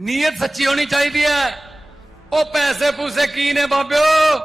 ਨੀਅਤ ਸੱਚੀ ਹੋਣੀ ਚਾਹੀਦੀ ਹੈ। ਉਹ ਪੈਸੇ ਪੂਸੇ ਕੀ ਨੇ ਬਾਬਿਓ?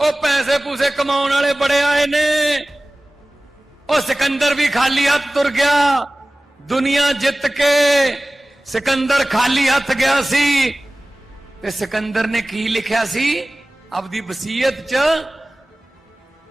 ਉਹ ਪੈਸੇ ਪੂਸੇ ਕਮਾਉਣ ਵਾਲੇ ਬੜੇ ਆਏ ਨੇ। ਉਹ ਸਿਕੰਦਰ ਵੀ ਖਾਲੀ ਹੱਥ ਤੁਰ ਗਿਆ। ਦੁਨੀਆ ਜਿੱਤ ਕੇ ਸਿਕੰਦਰ ਖਾਲੀ ਹੱਥ ਗਿਆ ਸੀ। ਤੇ ਸਿਕੰਦਰ ਨੇ ਕੀ ਲਿਖਿਆ ਸੀ? ਆਪਦੀ ਵਸੀਅਤ 'ਚ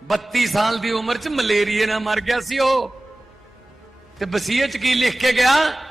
32 ਸਾਲ ਦੀ ਉਮਰ 'ਚ ਮਲੇਰੀਏ ਨਾਲ ਮਰ ਗਿਆ ਸੀ ਉਹ। ਤੇ ਵਸੀਅਤ 'ਚ ਕੀ ਲਿਖ ਕੇ ਗਿਆ?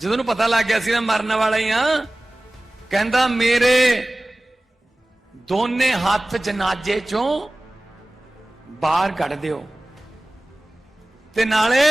ਜਦੋਂ ਨੂੰ ਪਤਾ ਲੱਗ ਗਿਆ ਸੀ ਮੈਂ ਮਰਨ ਵਾਲਾ ਹੀ ਆ ਕਹਿੰਦਾ, ਮੇਰੇ ਦੋਨੇ ਹੱਥ ਜਨਾਜੇ ਚੋਂ ਬਾਹਰ ਕੱਢ ਦਿਓ। ਤੇ ਨਾਲੇ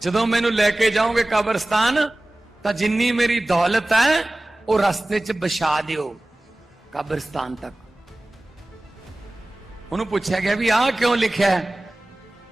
ਜਦੋਂ ਮੈਨੂੰ ਲੈ ਕੇ ਜਾਓਗੇ ਕਬਰਸਤਾਨ, ਤਾਂ ਜਿੰਨੀ ਮੇਰੀ ਦੌਲਤ ਹੈ, ਉਹ ਰਸਤੇ 'ਚ ਵਿਛਾ ਦਿਓ, ਕਬਰਸਤਾਨ ਤੱਕ। ਉਹਨੂੰ ਪੁੱਛਿਆ ਗਿਆ ਵੀ ਆਹ ਕਿਉਂ ਲਿਖਿਆ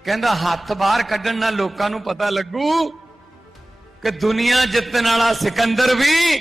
ਕਹਿੰਦਾ, ਹੱਥ ਬਾਹਰ ਕੱਢਣ ਨਾਲ ਲੋਕਾਂ ਨੂੰ ਪਤਾ ਲੱਗੂ ਕਿ ਦੁਨੀਆ ਜਿੱਤਣ ਵਾਲਾ ਸਿਕੰਦਰ ਵੀ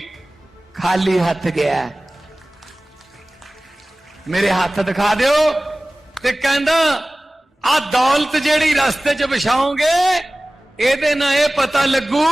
ਖਾਲੀ ਹੱਥ ਗਿਆ ਮੇਰੇ ਹੱਥ ਦਿਖਾ ਦਿਓ ਤੇ ਕਹਿੰਦਾ, ਆ ਦੌਲਤ ਜਿਹੜੀ ਰਸਤੇ 'ਚ ਵਿਛਾਓਗੇ, ਇਹਦੇ ਨਾਲ ਇਹ ਪਤਾ ਲੱਗੂ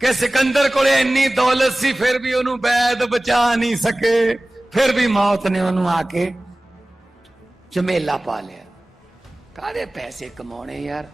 ਕਿ ਸਿਕੰਦਰ ਕੋਲੇ ਇੰਨੀ ਦੌਲਤ ਸੀ, ਫਿਰ ਵੀ ਉਹਨੂੰ ਬੈਦ ਬਚਾ ਨਹੀਂ ਸਕੇ, ਫਿਰ ਵੀ ਮੌਤ ਨੇ ਉਹਨੂੰ ਆ ਕੇ ਝਮੇਲਾ ਪਾ ਲਿਆ। ਕਾਹਦੇ ਪੈਸੇ ਕਮਾਉਣੇ ਯਾਰ?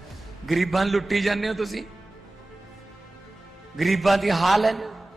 ਗਰੀਬਾਂ ਨੂੰ ਲੁੱਟੀ ਜਾਂਦੇ ਹੋ ਤੁਸੀਂ? ਗਰੀਬਾਂ ਦੀ ਹਾਲ ਹੈ ਨਾ।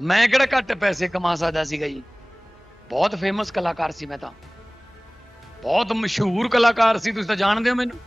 ਮੈਂ ਕਿਹੜਾ ਘੱਟ ਪੈਸੇ ਕਮਾ ਸਕਦਾ ਸੀਗਾ ਜੀ? ਬਹੁਤ ਫੇਮਸ ਕਲਾਕਾਰ ਸੀ ਮੈਂ ਤਾਂ। ਬਹੁਤ ਮਸ਼ਹੂਰ ਕਲਾਕਾਰ ਸੀ, ਤੁਸੀਂ ਤਾਂ ਜਾਣਦੇ ਹੋ ਮੈਨੂੰ।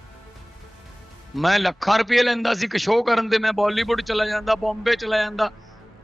ਮੈਂ ਲੱਖਾਂ ਰੁਪਏ ਲੈਂਦਾ ਸੀ ਇੱਕ ਸ਼ੋਅ ਕਰਨ ਦੇ, ਮੈਂ ਬਾਲੀਵੁੱਡ ਚਲਾ ਜਾਂਦਾ ਬੰਬੇ ਚਲਾ ਜਾਂਦਾ।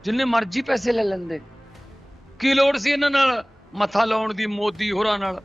ਜਿੰਨੇ ਮਰਜ਼ੀ ਪੈਸੇ ਲੈ ਲੈਂਦੇ। ਕੀ ਲੋੜ ਸੀ ਇਹਨਾਂ ਨਾਲ ਮੱਥਾ ਲਾਉਣ ਦੀ, ਮੋਦੀ ਹੋਰਾਂ ਨਾਲ?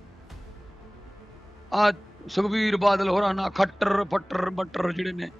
ਆ ਸੁਖਬੀਰ ਬਾਦਲ ਹੋਰਾਂ ਨਾਲ ਖੱਟਰ ਫੱਟਰ ਬੱਟਰ ਜਿਹੜੇ ਨੇ।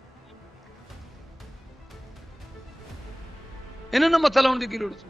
ਇਹਨਾਂ ਨੂੰ ਮੱਥਾ ਲਾਉਣ ਦੀ ਕੀ ਲੋੜ ਸੀ?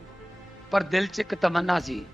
ਪਰ ਦਿਲ 'ਚ ਇੱਕ ਤਮੰਨਾ ਸੀ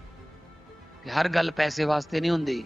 ਕਿ ਹਰ ਗੱਲ ਪੈਸੇ ਵਾਸਤੇ ਨਹੀਂ ਹੁੰਦੀ।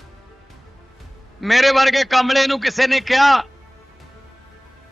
ਮੇਰੇ ਵਰਗੇ ਕਮਲੇ ਨੂੰ ਕਿਸੇ ਨੇ ਕਿਹਾ,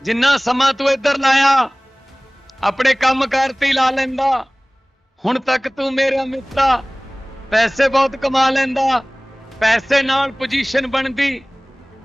ਜਿੰਨਾ ਸਮਾਂ ਤੂੰ ਇੱਧਰ ਲਾਇਆ, ਆਪਣੇ ਕੰਮ ਕਰਤੇ ਲਾ ਲੈਂਦਾ। ਹੁਣ ਤੱਕ ਤੂੰ ਮੇਰਾ ਮਿੱਤਰਾ ਪੈਸੇ ਬਹੁਤ ਕਮਾ ਲੈਂਦਾ। ਪੈਸੇ ਨਾਲ ਪੋਜੀਸ਼ਨ ਬਣਦੀ,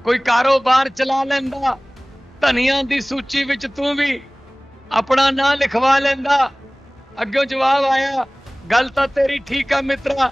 ਕੋਈ ਕਾਰੋਬਾਰ ਚਲਾ ਲੈਂਦਾ। ਧਨੀਆਂ ਦੀ ਸੂਚੀ ਵਿੱਚ ਤੂੰ ਵੀ ਆਪਣਾ ਨਾਂ ਲਿਖਵਾ ਲੈਂਦਾ। ਅੱਗੇ ਜਵਾਬ ਆਇਆ, ਗੱਲ ਤਾਂ ਤੇਰੀ ਠੀਕ ਆ ਮਿੱਤਰਾ,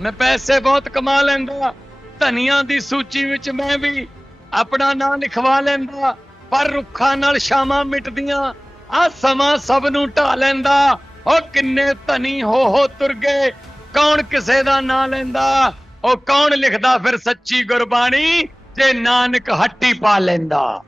ਮੈਂ ਪੈਸੇ ਬਹੁਤ ਕਮਾ ਲੈਂਦਾ, ਧਨੀਆਂ ਦੀ ਸੂਚੀ ਵਿੱਚ ਮੈਂ ਵੀ ਆਪਣਾ ਨਾਂ ਲਿਖਵਾ ਲੈਂਦਾ, ਪਰ ਰੁੱਖਾਂ ਨਾਲ ਸ਼ਾਮਾਂ ਮਿਟਦੀਆਂ, ਆ ਸਮਾਂ ਸਭ ਨੂੰ ਢਾ ਲੈਂਦਾ, ਉਹ ਕਿੰਨੇ ਧਨੀ ਹੋ ਹੋ ਤੁਰ ਗਏ ਕੌਣ ਕਿਸੇ ਦਾ ਨਾਂ ਲੈਂਦਾ, ਉਹ ਕੌਣ ਲਿਖਦਾ ਫਿਰ ਸੱਚੀ ਗੁਰਬਾਣੀ, ਜੇ ਨਾਨਕ ਹੱਟੀ ਪਾ ਲੈਂਦਾ?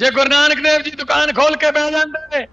ਜੇ ਗੁਰੂ ਨਾਨਕ ਦੇਵ ਜੀ ਦੁਕਾਨ ਖੋਲ ਕੇ ਬਹਿ ਜਾਂਦੇ,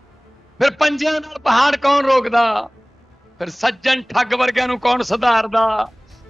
ਫਿਰ ਪੰਜਿਆਂ ਨਾਲ ਪਹਾੜ ਕੌਣ ਰੋਕਦਾ? ਫਿਰ ਸੱਜਣ ਠੱਗ ਵਰਗਿਆਂ ਨੂੰ ਕੌਣ ਸੁਧਾਰਦਾ?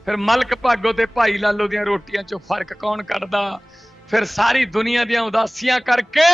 ਫਿਰ ਮਲਕ ਭਾਗੋ ਤੇ ਭਾਈ ਲਾਲੋ ਦੀਆਂ ਰੋਟੀਆਂ 'ਚੋਂ ਫ਼ਰਕ ਕੌਣ ਕੱਢਦਾ? ਫਿਰ ਸਾਰੀ ਦੁਨੀਆ ਦੀਆਂ ਉਦਾਸੀਆਂ ਕਰਕੇ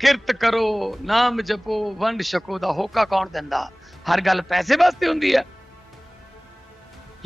ਕਿਰਤ ਕਰੋ, ਨਾਮ ਜਪੋ, ਵੰਡ ਛਕੋ ਦਾ ਹੋਕਾ ਕੌਣ ਦਿੰਦਾ? ਹਰ ਗੱਲ ਪੈਸੇ ਵਾਸਤੇ ਹੁੰਦੀ ਹੈ।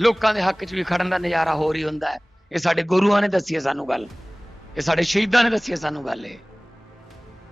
ਲੋਕਾਂ ਦੇ ਹੱਕ 'ਚ ਵੀ ਖੜਨ ਦਾ ਨਜ਼ਾਰਾ ਹੋਰ ਹੀ ਹੁੰਦਾ ਹੈ। ਇਹ ਸਾਡੇ ਗੁਰੂਆਂ ਨੇ ਦੱਸੀ ਹੈ ਸਾਨੂੰ ਗੱਲ। ਇਹ ਸਾਡੇ ਸ਼ਹੀਦਾਂ ਨੇ ਦੱਸੀ ਸਾਨੂੰ ਗੱਲ ਇਹ।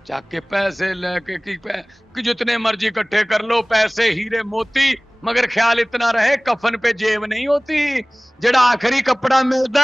ਚੱਕ ਕੇ ਪੈਸੇ ਲੈ ਕੇ ਕੀ ਪੈ ਕਿ ਜਿਤਨੇ ਮਰਜ਼ੀ ਇਕੱਠੇ ਕਰ ਲੋ ਪੈਸੇ, ਹੀਰੇ, ਮੋਤੀ, ਮਗਰ ਖਿਆਲ ਇਤਨਾ ਰਹੇ, ਕਫਨ पे ਜੇਬ ਨਹੀਂ ਹੋਤੀ। ਜਿਹੜਾ ਆਖਰੀ ਕੱਪੜਾ ਮਿਲਦਾ,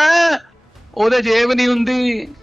ਉਹਦੇ ਜੇਬ ਨਹੀਂ ਹੁੰਦੀ।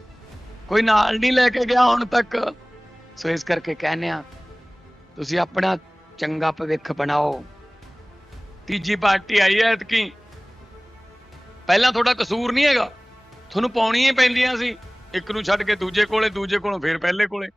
ਕੋਈ ਨਾਲ ਨਹੀਂ ਲੈ ਕੇ ਗਿਆ ਹੁਣ ਤੱਕ। ਸੋ ਇਸ ਕਰਕੇ ਕਹਿੰਦੇ ਆ ਤੁਸੀਂ ਆਪਣਾ ਚੰਗਾ ਭਵਿੱਖ ਬਣਾਓ। ਤੀਜੀ ਪਾਰਟੀ ਆਈ ਹੈ ਐਤਕੀ। ਪਹਿਲਾਂ ਤੁਹਾਡਾ ਕਸੂਰ ਨਹੀਂ ਹੈਗਾ। ਤੁਹਾਨੂੰ ਪਾਉਣੀਆਂ ਪੈਂਦੀਆਂ ਸੀ। ਇੱਕ ਨੂੰ ਛੱਡ ਕੇ ਦੂਜੇ ਕੋਲੇ, ਦੂਜੇ ਕੋਲੋਂ ਫੇਰ ਪਹਿਲੇ ਕੋਲੇ।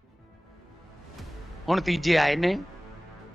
ਹੁਣ ਤੀਜੇ ਆਏ ਨੇ,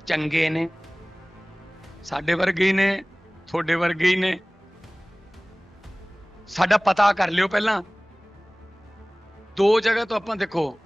ਚੰਗੇ ਨੇ। ਸਾਡੇ ਵਰਗੇ ਹੀ ਨੇ, ਤੁਹਾਡੇ ਵਰਗੇ ਹੀ ਨੇ। ਸਾਡਾ ਪਤਾ ਕਰ ਲਿਓ ਪਹਿਲਾਂ। ਦੋ ਜਗ੍ਹਾ ਤੋਂ ਆਪਾਂ ਦੇਖੋ,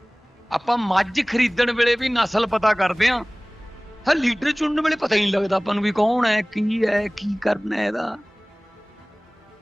ਆਪਾਂ ਮੱਝ ਖਰੀਦਣ ਵੇਲੇ ਵੀ ਨਸਲ ਪਤਾ ਕਰਦੇ ਆਂ ਹਾਂ ਲੀਡਰ ਚੁਣਨ ਵੇਲੇ ਪਤਾ ਹੀ ਨਹੀਂ ਲੱਗਦਾ ਆਪਾਂ ਨੂੰ ਵੀ ਕੌਣ ਹੈ, ਕੀ ਹੈ, ਕੀ ਕਰਨਾ ਹੈ ਇਹਦਾ।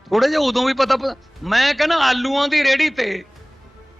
ਥੋੜਾ ਜਿਹਾ ਉਦੋਂ ਵੀ ਪਤਾ ਮੈਂ ਕਹਿੰਦਾ ਆਲੂਆਂ ਦੀ ਰੇੜੀ ਤੇ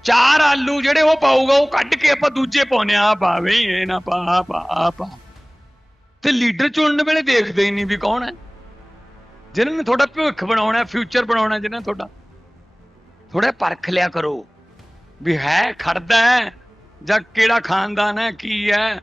ਚਾਰ ਆਲੂ ਜਿਹੜੇ ਉਹ ਪਾਊਗਾ, ਉਹ ਕੱਢ ਕੇ ਆਪਾਂ ਦੂਜੇ ਪਾਉਨੇ ਆ ਪਾਵੇ ਇਹ ਨਾ ਪਾ ਪਾ ਪਾ। ਤੇ ਲੀਡਰ ਚੁਣਨ ਵੇਲੇ ਦੇਖਦੇ ਹੀ ਨਹੀਂ ਵੀ ਕੌਣ ਹੈ। ਜਿਨ੍ਹਾਂ ਨੇ ਤੁਹਾਡਾ ਭਵਿੱਖ ਬਣਾਉਣਾ ਫਿਊਚਰ ਬਣਾਉਣਾ, ਜਿਹਨਾਂ ਤੁਹਾਡਾ ਥੋੜਾ ਪਰਖ ਲਿਆ ਕਰੋ। ਵੀ ਹੈ, ਖੜਦਾ ਹੈ, ਜਾਂ ਕਿਹੜਾ ਖਾਨਦਾਨ ਹੈ, ਕੀ ਹੈ।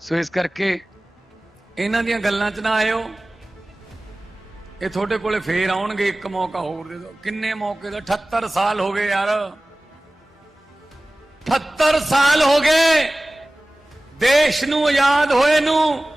ਸੋ ਇਸ ਕਰਕੇ ਇਹਨਾਂ ਦੀਆਂ ਗੱਲਾਂ 'ਚ ਨਾ ਆਇਓ। ਇਹ ਤੁਹਾਡੇ ਕੋਲੇ ਫੇਰ ਆਉਣਗੇ ਇੱਕ ਮੌਕਾ ਹੋਰ ਦੇ ਦਿਓ। ਕਿੰਨੇ ਮੌਕੇ ਦਾ? 78 ਸਾਲ ਹੋ ਗਏ ਯਾਰ। 78 ਸਾਲ ਹੋ ਗਏ। ਦੇਸ਼ ਨੂੰ ਆਜ਼ਾਦ ਹੋਏ ਨੂੰ।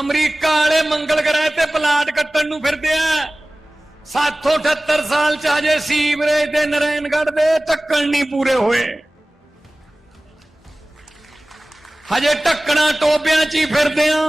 ਅਮਰੀਕਾ ਵਾਲੇ ਮੰਗਲ ਗ੍ਰਹਿ ਤੇ ਪਲਾਟ ਕੱਟਣ ਨੂੰ ਫਿਰਦੇ ਆ। 778 ਸਾਲ ਚ ਹਜੇ ਸੀਵਰੇਜ ਦੇ ਨਰੈਣਗੜ੍ਹ ਦੇ ਢੱਕਣ ਨਹੀਂ ਪੂਰੇ ਹੋਏ। ਹਜੇ ਢੱਕਣਾ ਟੋਬਿਆਂ 'ਚ ਹੀ ਫਿਰਦੇ ਆ।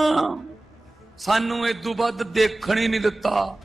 ਸਾਨੂੰ ਇਹ ਤੋਂ ਵੱਧ ਦੇਖਣ ਹੀ ਨਹੀਂ ਦਿੱਤਾ।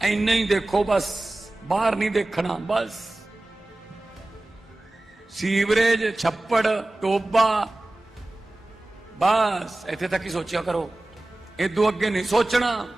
ਐਨਾ ਹੀ ਦੇਖੋ ਬਸ, ਬਾਹਰ ਨਹੀਂ ਦੇਖਣਾ, ਬਸ। ਸੀਵਰੇਜ, ਛੱਪੜ, ਟੋਬਾ, ਬਸ। ਇੱਥੇ ਤੱਕ ਹੀ ਸੋਚਿਆ ਕਰੋ। ਇਦੋਂ ਅੱਗੇ ਨਹੀਂ ਸੋਚਣਾ।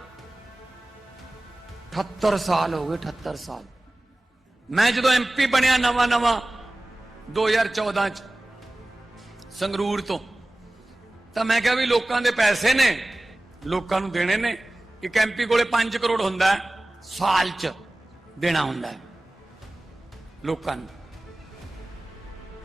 78 ਸਾਲ ਹੋ ਗਏ 78 ਸਾਲ। ਮੈਂ ਜਦੋਂ ਐਮਪੀ ਬਣਿਆ ਨਵਾਂ ਨਵਾਂ 2014 ਚ ਸੰਗਰੂਰ ਤੋਂ, ਤਾਂ ਮੈਂ ਕਿਹਾ ਵੀ ਲੋਕਾਂ ਦੇ ਪੈਸੇ ਨੇ। ਲੋਕਾਂ ਨੂੰ ਦੇਣੇ ਨੇ ਇੱਕ ਐਮਪੀ ਕੋਲੇ 5 ਕਰੋੜ ਹੁੰਦਾ ਸਾਲ ਚ ਦੇਣਾ ਹੁੰਦਾ ਲੋਕਾਂ ਨੂੰ।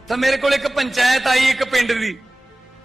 ਤਾਂ ਮੇਰੇ ਕੋਲ ਇੱਕ ਪੰਚਾਇਤ ਆਈ ਇੱਕ ਪਿੰਡ ਦੀ।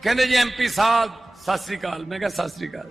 ਕਹਿੰਦੇ ਜੀ ਐਮਪੀ ਸਾਹਿਬ, ਸਤਿ ਸ੍ਰੀ ਅਕਾਲ। ਮੈਂ ਕਿਹਾ, ਸਤਿ ਸ੍ਰੀ ਅਕਾਲ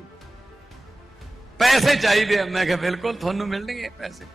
ਪੈਸੇ ਚਾਹੀਦੇ ਆ। ਮੈਂ ਕਿਹਾ, ਬਿਲਕੁਲ, ਤੁਹਾਨੂੰ ਮਿਲਣਗੇ ਪੈਸੇ।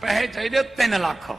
ਪੈਸੇ ਚਾਹੀਦੇ ਤਿੰਨ ਲੱਖ।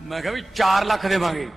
ਮੈਂ ਕਿਹਾ ਵੀ ਚਾਰ ਲੱਖ ਦੇਵਾਂਗੇ।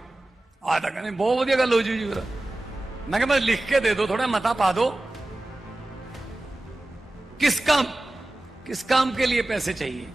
ਆ ਤਾਂ ਕਹਿੰਦੇ, ਬਹੁਤ ਵਧੀਆ ਗੱਲ ਹੋ ਜੂ ਜੀ ਮੈਂ ਕਿਹਾ, ਮੈਂ ਲਿਖ ਕੇ ਦੇ ਦੋ ਥੋੜਾ ਮਤਾ ਪਾ ਦੋ किस काम ਕਿਸ ਕੰਮ ਕੇ ਲਈ ਪੈਸੇ ਚਾਹੀਏ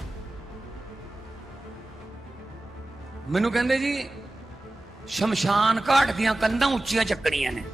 ਮੈਨੂੰ ਕਹਿੰਦੇ ਜੀ ਸ਼ਮਸ਼ਾਨ ਘਾਟ ਦੀਆਂ ਕੰਧਾਂ ਉੱਚੀਆਂ ਚੱਕਣੀਆਂ ਨੇ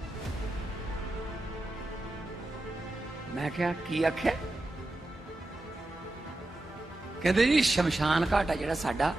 ਮੈਂ ਕਿਹਾ ਕੀ ਆਖਿਆ ਕਹਿੰਦੇ ਜੀ ਸ਼ਮਸ਼ਾਨ ਘਾਟ ਆ ਜਿਹੜਾ ਸਾਡਾ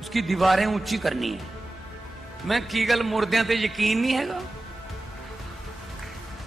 ਉਸकी ਦੀਵਾਰਾਂ ਉੱਚੀ ਕਰਨੀ ਹੈ ਮੈਂ ਕੀ ਗੱਲ ਮੁਰਦਿਆਂ ਤੇ ਯਕੀਨ ਨਹੀਂ ਹੈਗਾ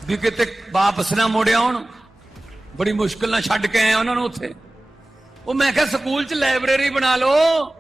ਵੀ ਕਿਤੇ ਵਾਪਸ ਨਾ ਮੁੜਿਆ ਹੁਣ ਬੜੀ ਮੁਸ਼ਕਲ ਨਾਲ ਛੱਡ ਕੇ ਆਏ ਉਹਨਾਂ ਨੂੰ ਉੱਥੇ। ਉਹ ਮੈਂ ਕਿਹਾ, ਸਕੂਲ 'ਚ ਲਾਇਬ੍ਰੇਰੀ ਬਣਾ ਲਓ।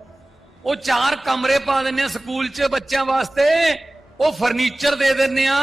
ਉਹ ਚਾਰ ਕਮਰੇ ਪਾ ਦਿੰਨੇ ਆ ਸਕੂਲ 'ਚ ਬੱਚਿਆਂ ਵਾਸਤੇ। ਉਹ ਫਰਨੀਚਰ ਦੇ ਦਿੰਨੇ ਆ।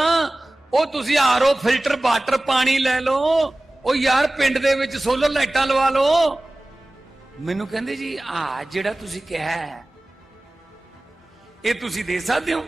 ਉਹ ਤੁਸੀਂ ਆਰਓ ਫਿਲਟਰ ਵਾਟਰ ਪਾਣੀ ਲੈ ਲਓ। ਉਹ ਯਾਰ ਪਿੰਡ ਦੇ ਵਿੱਚ ਸੋਲਰ ਲਾਈਟਾਂ ਲਵਾ ਲਓ। ਮੈਨੂੰ ਕਹਿੰਦੇ, ਜੀ, ਆ ਜਿਹੜਾ ਤੁਸੀਂ ਕਿਹਾ ਹੈ, ਇਹ ਤੁਸੀਂ ਦੇ ਸਕਦੇ ਹੋ?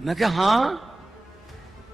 ਮੈਂ ਕਿਹਾ, ਹਾਂ।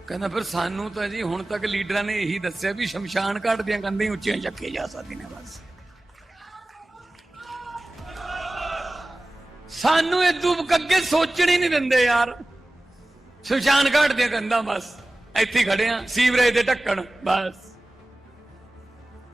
ਕਹਿੰਦਾ, ਫਿਰ ਸਾਨੂੰ ਤਾਂ ਜੀ ਹੁਣ ਤੱਕ ਲੀਡਰਾਂ ਨੇ ਇਹੀ ਦੱਸਿਆ ਵੀ ਸ਼ਮਸ਼ਾਨ ਘਾਟ ਦੀਆਂ ਕੰਧਾਂ ਹੀ ਉੱਚੀਆਂ ਚੱਕੇ ਜਾ ਸਕਦੀਆਂ ਨੇ ਬਸ। ਸਾਨੂੰ ਇਦੋਂ ਅੱਗੇ ਸੋਚਣ ਹੀ ਨਹੀਂ ਦਿੰਦੇ ਯਾਰ। ਸ਼ਮਸ਼ਾਨ ਘਾਟ ਦੀਆਂ ਕੰਧਾਂ ਬਸ, ਇੱਥੇ ਖੜੇ ਆ, ਸੀਵਰੇਜ ਦੇ ਢੱਕਣ, ਬਸ।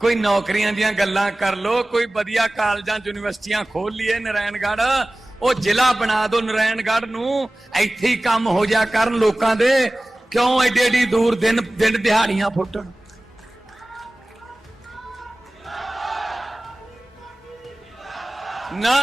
ਕੋਈ ਨੌਕਰੀਆਂ ਦੀਆਂ ਗੱਲਾਂ ਕਰ ਲੋ ਕੋਈ ਵਧੀਆ ਕਾਲਜਾਂ ਯੂਨੀਵਰਸਿਟੀਆਂ ਖੋਲ ਲਈਏ ਨਰਾਇਣਗੜ੍ਹ, ਉਹ ਜ਼ਿਲ੍ਹਾ ਬਣਾ ਦਿਓ ਨਰਾਇਣਗੜ੍ਹ ਨੂੰ, ਇੱਥੇ ਹੀ ਕੰਮ ਹੋ ਜਾ ਕਰਨ ਲੋਕਾਂ ਦੇ। ਕਿਉਂ ਐਡੀ ਐਡੀ ਦੂਰ ਦਿਨ ਦਿਨ ਦਿਹਾੜੀਆਂ ਫੁੱਟਣ? ਨਾ,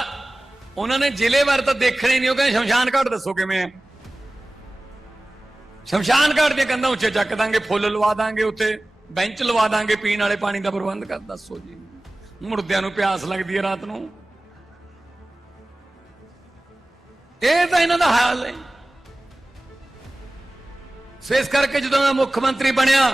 ਉਹਨਾਂ ਨੇ ਜ਼ਿਲ੍ਹੇ ਵਾਰ ਤਾਂ ਦੇਖਣੇ ਨਹੀਂ, ਉਹ ਕਹਿੰਦੇ ਸ਼ਮਸ਼ਾਨ ਘਾਟ ਦੱਸੋ ਕਿਵੇਂ ਹੈ ਸ਼ਮਸ਼ਾਨ ਘਾਟ ਦੇ ਕੰਧਾਂ ਉੱਚੇ ਚੱਕ ਦਾਂਗੇ, ਫੁੱਲ ਲਵਾ ਦਾਂਗੇ ਉੱਤੇ ਬੈਂਚ ਲਵਾ ਦਾਂਗੇ, ਪੀਣ ਵਾਲੇ ਪਾਣੀ ਦਾ ਪ੍ਰਬੰਧ ਕਰ, ਦੱਸੋ ਜੀ। ਮੁਰਦਿਆਂ ਨੂੰ ਪਿਆਸ ਲੱਗਦੀ ਹੈ ਰਾਤ ਨੂੰ। ਇਹ ਤਾਂ ਇਹਨਾਂ ਦਾ ਹਾਲ ਹੈ। ਸੋ ਇਸ ਕਰਕੇ ਜਦੋਂ ਮੈਂ ਮੁੱਖ ਮੰਤਰੀ ਬਣਿਆ,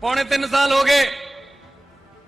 ਪੌਣੇ 3 ਸਾਲ ਹੋ ਗਏ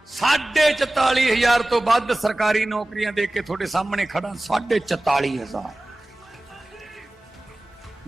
44000 ਤੋਂ ਵੱਧ ਸਰਕਾਰੀ ਨੌਕਰੀਆਂ ਦੇ ਕੇ ਤੁਹਾਡੇ ਸਾਹਮਣੇ ਖੜਾ 44000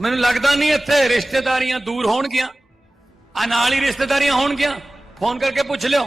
ਮੈਨੂੰ ਲੱਗਦਾ ਨਹੀਂ ਇੱਥੇ ਰਿਸ਼ਤੇਦਾਰੀਆਂ ਦੂਰ ਹੋਣਗੀਆਂ। ਆ ਨਾਲ ਹੀ ਰਿਸ਼ਤੇਦਾਰੀਆਂ ਹੋਣਗੀਆਂ। ਫੋਨ ਕਰਕੇ ਪੁੱਛ ਲਿਓ।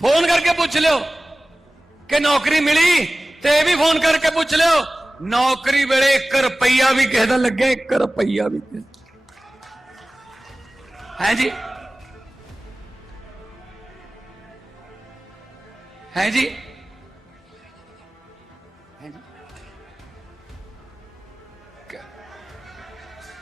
ਫੋਨ ਕਰਕੇ ਪੁੱਛ ਲਿਓ ਕਿ ਨੌਕਰੀ ਮਿਲੀ ਤੇ ਇਹ ਵੀ ਫੋਨ ਕਰਕੇ ਪੁੱਛ ਲਿਓ। ਨੌਕਰੀ ਵੇਲੇ 1 ਰੁਪਈਆ ਵੀ ਕਿਸੇ ਦਾ ਲੱਗਿਆ 1 ਰੁਪਈਆ ਵੀ ਕਿਸੇ ਹੈ ਜੀ? ਹੈ ਜੀ?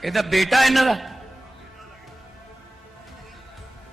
ਇਹਦਾ ਬੇਟਾ ਇਹਨਾਂ ਦਾ?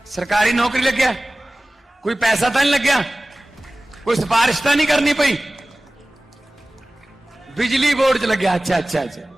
ਸਰਕਾਰੀ ਨੌਕਰੀ ਲੱਗਿਆ? ਕੋਈ ਪੈਸਾ ਤਾਂ ਨਹੀਂ ਲੱਗਿਆ? ਕੋਈ ਸਿਫਾਰਿਸ਼ ਤਾਂ ਨਹੀਂ ਕਰਨੀ ਪਈ? ਬਿਜਲੀ ਬੋਰਡ 'ਚ ਲੱਗਿਆ? ਅੱਛਾ ਅੱਛਾ ਅੱਛਾ।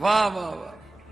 वाह वाह वाह